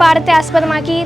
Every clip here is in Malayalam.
പാടത്തെ ആസ്പദമാക്കി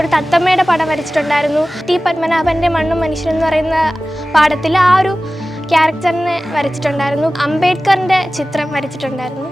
ഒരു തത്തമ്മയുടെ പടം വരച്ചിട്ടുണ്ടായിരുന്നു. ടി. പത്മനാഭന്റെ മണ്ണും മനുഷ്യൻ എന്ന് പറയുന്ന പാടത്തിൽ ആ ഒരു ക്യാരക്ടറിനെ വരച്ചിട്ടുണ്ടായിരുന്നു. അംബേദ്കറിന്റെ ചിത്രം വരച്ചിട്ടുണ്ടായിരുന്നു.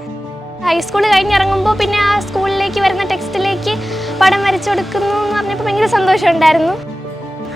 ഹൈസ്കൂൾ കഴിഞ്ഞിറങ്ങുമ്പോൾ പിന്നെ ആ സ്കൂളിലേക്ക് വരുന്ന ടെക്സ്റ്റിലേക്ക് പടം വരച്ചു കൊടുക്കുന്നു എന്ന് പറഞ്ഞപ്പോൾ ഭയങ്കര സന്തോഷമുണ്ടായിരുന്നു.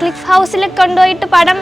ക്ലിഫ് ഹൗസിൽ കൊണ്ടുപോയിട്ട് പടം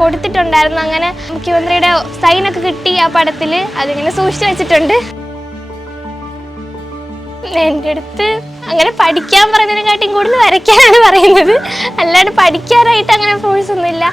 കൊടുത്തിട്ടുണ്ടായിരുന്നു. അങ്ങനെ മുഖ്യമന്ത്രിയുടെ സൈനൊക്കെ കിട്ടി ആ പടത്തിൽ. അതിങ്ങനെ സൂക്ഷിച്ചു വെച്ചിട്ടുണ്ട്. എന്റെ അടുത്ത് അങ്ങനെ പഠിക്കാൻ പറയുന്നതിനെക്കാട്ടിയും കൂടുതൽ വരയ്ക്കാനാണ് പറയുന്നത്. അല്ലാണ്ട് പഠിക്കാനായിട്ട് അങ്ങനെ ഫോഴ്സ് ഒന്നുമില്ല.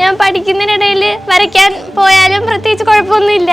ഞാൻ പഠിക്കുന്നതിനിടയിൽ വരയ്ക്കാൻ പോയാലും പ്രത്യേകിച്ച് കുഴപ്പമൊന്നുമില്ല.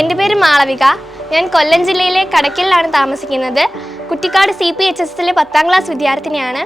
എന്റെ പേര് മാളവിക. ഞാൻ കൊല്ലം ജില്ലയിലെ കടക്കലിലാണ് താമസിക്കുന്നത്. Kuttikkad C P H S എസിലെ പത്താം ക്ലാസ് വിദ്യാർത്ഥിനിയാണ്.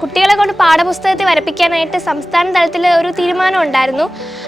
കുട്ടികളെ കൊണ്ട് പാഠപുസ്തകത്തെ വരപ്പിക്കാനായിട്ട് സംസ്ഥാന തലത്തിൽ ഒരു തീരുമാനം ഉണ്ടായിരുന്നു.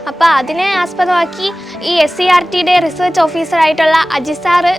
അപ്പോൾ അതിനെ ആസ്പദമാക്കി ഈ എസ് സി ആർ ടിയുടെ റിസർച്ച് ഓഫീസറായിട്ടുള്ള അജിസാറ് സാറ്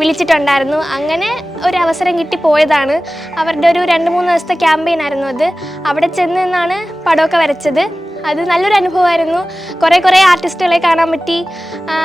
വിളിച്ചിട്ടുണ്ടായിരുന്നു. അങ്ങനെ ഒരു അവസരം കിട്ടി പോയതാണ്. അവരുടെ ഒരു രണ്ട് മൂന്ന് ദിവസത്തെ ക്യാമ്പയിൻ ആയിരുന്നു അത്. അവിടെ ചെന്ന് നിന്നാണ് പടമൊക്കെ വരച്ചത്. അത് നല്ലൊരു അനുഭവമായിരുന്നു. കുറേ കുറേ ആർട്ടിസ്റ്റുകളെ കാണാൻ പറ്റി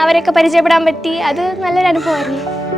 അവരൊക്കെ പരിചയപ്പെടാൻ പറ്റി. അത് നല്ലൊരു അനുഭവമായിരുന്നു.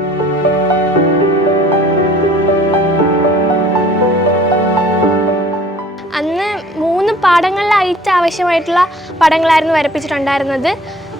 അന്ന് മൂന്ന് പാടങ്ങളിലായിട്ട് ആവശ്യമായിട്ടുള്ള പടങ്ങളായിരുന്നു വരപ്പിച്ചിട്ടുണ്ടായിരുന്നത്.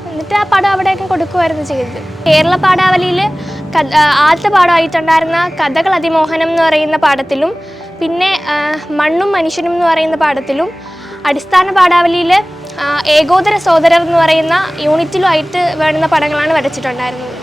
എന്നിട്ട് ആ പടം അവിടെയൊക്കെ കൊടുക്കുമായിരുന്നു ചെയ്തത്. കേരള പാഠാവലിയിൽ കഥ ആദ്യത്തെ പാഠമായിട്ടുണ്ടായിരുന്ന കഥകൾ അതിമോഹനം എന്ന് പറയുന്ന പാഠത്തിലും പിന്നെ മണ്ണും മനുഷ്യനും എന്ന് പറയുന്ന പാഠത്തിലും അടിസ്ഥാന പാഠാവലിയിൽ ഏകോദര സോദരർ എന്ന് പറയുന്ന യൂണിറ്റിലുമായിട്ട് വേണ്ടുന്ന പടങ്ങളാണ് വരച്ചിട്ടുണ്ടായിരുന്നത്.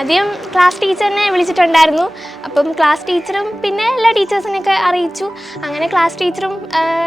ആദ്യം ക്ലാസ് ടീച്ചറിനെ വിളിച്ചിട്ടുണ്ടായിരുന്നു. അപ്പം ക്ലാസ് ടീച്ചറും പിന്നെ എല്ലാ ടീച്ചേഴ്സിനെയൊക്കെ അറിയിച്ചു. അങ്ങനെ ക്ലാസ് ടീച്ചറും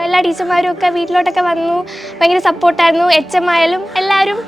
എല്ലാ ടീച്ചർമാരും ഒക്കെ വീട്ടിലോട്ടൊക്കെ വന്നു. ഭയങ്കര സപ്പോർട്ടായിരുന്നു എച്ച് എം ആയാലും എല്ലാവരും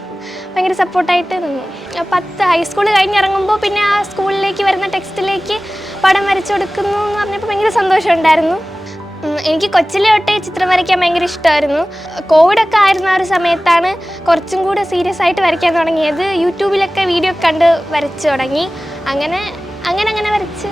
ഭയങ്കര സപ്പോർട്ടായിട്ട് നിന്നു. പത്ത് ഹൈസ്കൂൾ കഴിഞ്ഞിറങ്ങുമ്പോൾ പിന്നെ ആ സ്കൂളിലേക്ക് വരുന്ന ടെക്സ്റ്റിലേക്ക് പടം വരച്ചു കൊടുക്കുന്നു എന്ന് പറഞ്ഞപ്പോൾ ഭയങ്കര സന്തോഷമുണ്ടായിരുന്നു എനിക്ക് കൊച്ചിലെ തൊട്ടേ ചിത്രം വരയ്ക്കാൻ ഭയങ്കര ഇഷ്ടമായിരുന്നു കോവിഡൊക്കെ ആയിരുന്ന ആ ഒരു സമയത്താണ് കുറച്ചും കൂടെ സീരിയസ് ആയിട്ട് വരയ്ക്കാൻ തുടങ്ങിയത്. യൂട്യൂബിലൊക്കെ വീഡിയോ കണ്ട് വരച്ചു തുടങ്ങി. അങ്ങനെ അങ്ങനെ അങ്ങനെ വരച്ച്.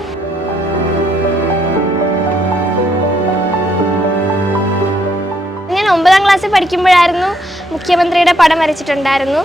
ഞാൻ ഒമ്പതാം ക്ലാസ്സിൽ പഠിക്കുമ്പോഴായിരുന്നു മുഖ്യമന്ത്രിയുടെ പടം വരച്ചിട്ടുണ്ടായിരുന്നു.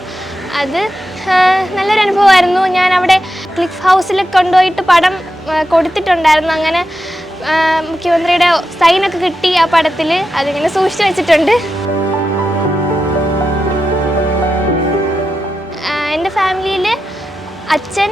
അത് നല്ലൊരു അനുഭവമായിരുന്നു. ഞാൻ അവിടെ ക്ലിഫ് ഹൗസിൽ കൊണ്ടുപോയിട്ട് പടം കൊടുത്തിട്ടുണ്ടായിരുന്നു. അങ്ങനെ മുഖ്യമന്ത്രിയുടെ സൈനൊക്കെ കിട്ടി ആ പടത്തിൽ അതിങ്ങനെ സൂക്ഷിച്ചു വെച്ചിട്ടുണ്ട്. എന്റെ ഫാമിലിയിൽ അച്ഛൻ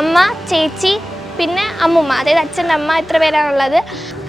അമ്മ ചേച്ചി പിന്നെ അമ്മുമ്മ. അതായത് അച്ഛൻ അമ്മ ഇത്ര പേരാണുള്ളത്?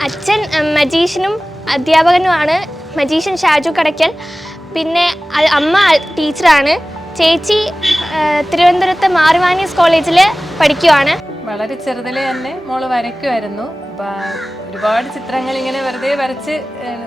അച്ഛൻ മജീഷനും അധ്യാപകനുമാണ്. മജീഷൻ ഷാജു കടയ്ക്കൽ. പിന്നെ അമ്മ ടീച്ചറാണ്. ചേച്ചി തിരുവനന്തപുരത്ത് മാറിവാനീസ് കോളേജിൽ പഠിക്കുവാണ്. വളരെ ചെറുതിലെ തന്നെ മോൾ വരയ്ക്കുമായിരുന്നു അപ്പം ഒരുപാട് ചിത്രങ്ങൾ ഇങ്ങനെ വെറുതെ വരച്ച്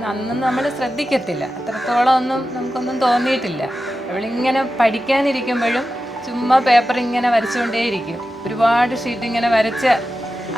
അന്നും നമ്മൾ ശ്രദ്ധിക്കത്തില്ല. അത്രത്തോളം ഒന്നും നമുക്കൊന്നും തോന്നിയിട്ടില്ല. അവളിങ്ങനെ പഠിക്കാനിരിക്കുമ്പോഴും ചുമ്മാ പേപ്പർ ഇങ്ങനെ വരച്ചുകൊണ്ടേയിരിക്കും ഒരുപാട് ഷീറ്റ് ഇങ്ങനെ വരച്ച്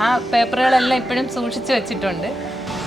ആ പേപ്പറുകളെല്ലാം ഇപ്പോഴും സൂക്ഷിച്ചു വെച്ചിട്ടുണ്ട്.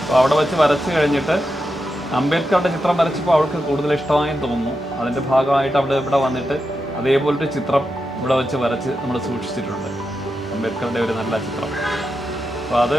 അപ്പോൾ അവിടെ വെച്ച് വരച്ച് കഴിഞ്ഞിട്ട് അംബേദ്കറുടെ ചിത്രം വരച്ചപ്പോൾ അവൾക്ക് കൂടുതൽ ഇഷ്ടമായി തോന്നുന്നു. അതിന്റെ ഭാഗമായിട്ട് അവിടെ ഇവിടെ വന്നിട്ട് അതേപോലൊരു ചിത്രം ഇവിടെ വെച്ച് വരച്ച് നമ്മൾ സൂക്ഷിച്ചിട്ടുണ്ട്. അംബേദ്കറുടെ ഒരു നല്ല ചിത്രം. അപ്പോൾ അത്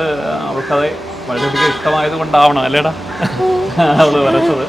അവൾക്കത് വളരെയധികം ഇഷ്ടമായത് കൊണ്ടാവണം അല്ലേടാ? അവൾ വരച്ചത്.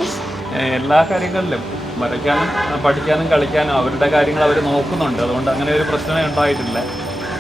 എല്ലാ കാര്യങ്ങളിലും വരയ്ക്കാനും പഠിക്കാനും കളിക്കാനും അവരുടെ കാര്യങ്ങൾ അവർ നോക്കുന്നുണ്ട്. അതുകൊണ്ട് അങ്ങനെ ഒരു പ്രശ്നമേ ഉണ്ടായിട്ടില്ല.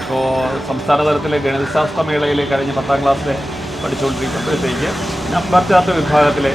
ഇപ്പോൾ സംസ്ഥാന തലത്തിലെ ഗണിതശാസ്ത്ര മേളയിൽ കഴിഞ്ഞ പത്താം ക്ലാസ്സിലെ പഠിച്ചുകൊണ്ടിരിക്കുമ്പോഴത്തേക്ക് നമ്പർ ചാർട്ട് വിഭാഗത്തിലെ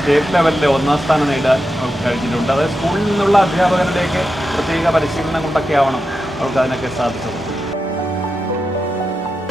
സ്റ്റേറ്റ് ലെവലിലെ ഒന്നാം സ്ഥാനം നേടാൻ അവർക്ക് കഴിഞ്ഞിട്ടുണ്ട്. അതായത് സ്കൂളിൽ നിന്നുള്ള അധ്യാപകരുടെയൊക്കെ പ്രത്യേക പരിശീലനം കൊണ്ടൊക്കെ ആവണം അവർക്ക് അതിനൊക്കെ സാധിച്ചത്.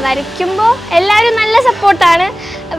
വരയ്ക്കുമ്പോൾ എല്ലാവരും നല്ല സപ്പോർട്ടാണ്.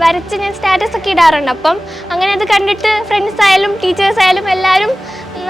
വരച്ച് ഞാൻ സ്റ്റാറ്റസ് ഒക്കെ ഇടാറുണ്ട്. അപ്പം അങ്ങനെ അത് കണ്ടിട്ട് ഫ്രണ്ട്സ് ആയാലും ടീച്ചേഴ്സ് ആയാലും എല്ലാവരും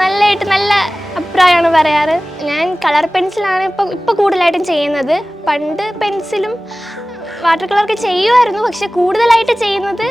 നല്ലതായിട്ട് നല്ല അഭിപ്രായമാണ് പറയാറ്. ഞാൻ കളർ പെൻസിലാണ് ഇപ്പം ഇപ്പം കൂടുതലായിട്ടും ചെയ്യുന്നത്. പണ്ട് പെൻസിലും വാട്ടർ കളറൊക്കെ ചെയ്യുമായിരുന്നു. പക്ഷെ കൂടുതലായിട്ട് ചെയ്യുന്നത്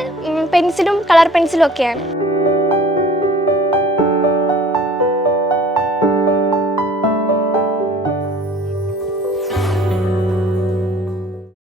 പെൻസിലും കളർ പെൻസിലും ഒക്കെയാണ്.